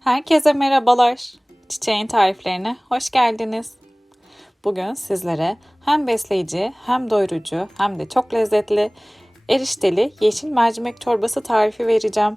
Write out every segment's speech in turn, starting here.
Herkese merhabalar. Çiçeğin tariflerine hoş geldiniz. Bugün sizlere hem besleyici, hem doyurucu, hem de çok lezzetli erişteli yeşil mercimek çorbası tarifi vereceğim.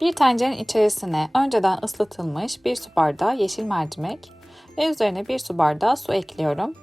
Bir tencerenin içerisine önceden ıslatılmış bir su bardağı yeşil mercimek ve üzerine bir su bardağı su ekliyorum.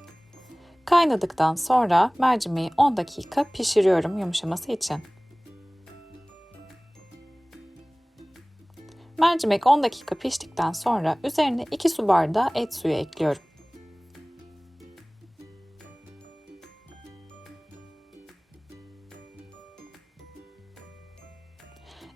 Kaynadıktan sonra mercimeği 10 dakika pişiriyorum yumuşaması için. Mercimek 10 dakika piştikten sonra üzerine 2 su bardağı et suyu ekliyorum.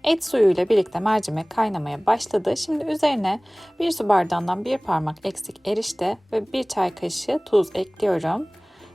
Et suyu ile birlikte mercimek kaynamaya başladı. Şimdi üzerine bir su bardağından bir parmak eksik erişte ve bir çay kaşığı tuz ekliyorum.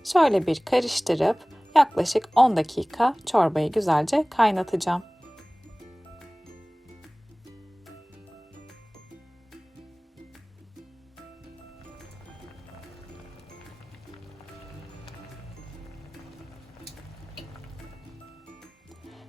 Şöyle bir karıştırıp yaklaşık 10 dakika çorbayı güzelce kaynatacağım.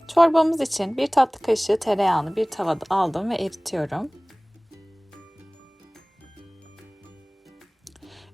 Çorbamız için bir tatlı kaşığı tereyağını bir tavada aldım ve eritiyorum.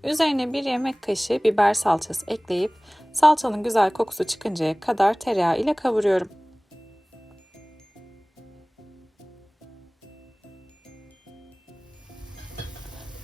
Üzerine bir yemek kaşığı biber salçası ekleyip salçanın güzel kokusu çıkıncaya kadar tereyağı ile kavuruyorum.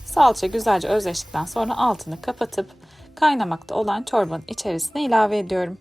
Salça güzelce özleştikten sonra altını kapatıp kaynamakta olan çorbanın içerisine ilave ediyorum.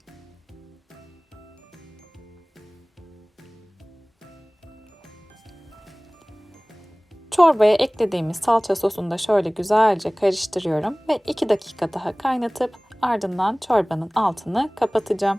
Çorbaya eklediğimiz salça sosunu da şöyle güzelce karıştırıyorum ve 2 dakika daha kaynatıp ardından çorbanın altını kapatacağım.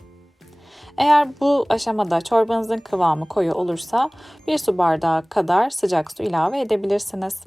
Eğer bu aşamada çorbanızın kıvamı koyu olursa bir su bardağı kadar sıcak su ilave edebilirsiniz.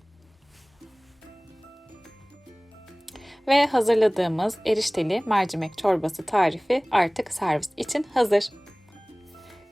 Ve hazırladığımız erişteli mercimek çorbası tarifi artık servis için hazır.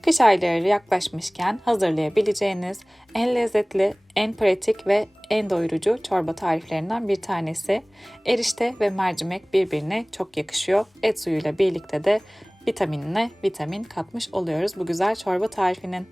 Kış ayları yaklaşmışken hazırlayabileceğiniz en lezzetli, en pratik ve en doyurucu çorba tariflerinden bir tanesi. Erişte ve mercimek birbirine çok yakışıyor. Et suyuyla birlikte de vitaminine vitamin katmış oluyoruz bu güzel çorba tarifinin.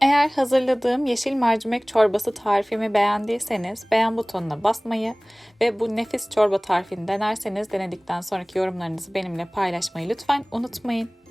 Eğer hazırladığım yeşil mercimek çorbası tarifimi beğendiyseniz beğen butonuna basmayı ve bu nefis çorba tarifini denerseniz denedikten sonraki yorumlarınızı benimle paylaşmayı lütfen unutmayın.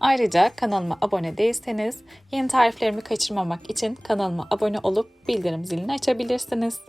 Ayrıca kanalıma abone değilseniz yeni tariflerimi kaçırmamak için kanalıma abone olup bildirim zilini açabilirsiniz.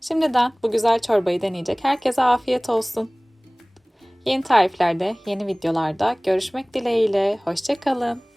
Şimdiden bu güzel çorbayı deneyecek herkese afiyet olsun. Yeni tariflerde, yeni videolarda görüşmek dileğiyle. Hoşçakalın.